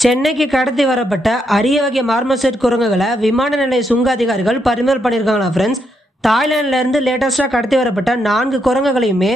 சென்னைக்கு கடத்தி வரப்பட்ட அரிய வகை மார்மோசெட் குரங்குகளை விமான நிலைய சுங்க அதிகாரிகள் பறிமுதல் பண்ணியிருக்காங்களா ஃப்ரெண்ட்ஸ் தாய்லாந்துலேருந்து இருந்து கடத்தி வரப்பட்ட நான்கு குரங்குகளையுமே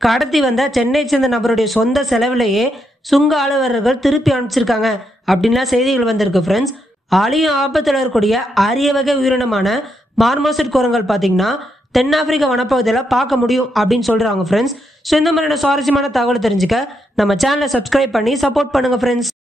கடத்தி வந்த சென்னை சேர்ந்த நபருடைய சொந்த செலவிலேயே சுங்க அலுவலர்கள் திருப்பி அனுப்பிச்சிருக்காங்க அப்படின்லாம் செய்திகள் வந்திருக்கு ஃப்ரெண்ட்ஸ் அழியும் ஆபத்தில் இருக்கக்கூடிய அரிய வகை உயிரினமான மார்மோசெட் குரங்கள் பார்த்தீங்கன்னா தென்னாப்பிரிக்க வனப்பகுதியில் பார்க்க முடியும் அப்படின்னு சொல்கிறாங்க ஃப்ரெண்ட்ஸ் ஸோ இந்த மாதிரியான சுவாரஸ்யமான தகவல் தெரிஞ்சுக்க நம்ம சேனலை சப்ஸ்கிரைப் பண்ணி சப்போர்ட் பண்ணுங்கள் ஃப்ரெண்ட்ஸ்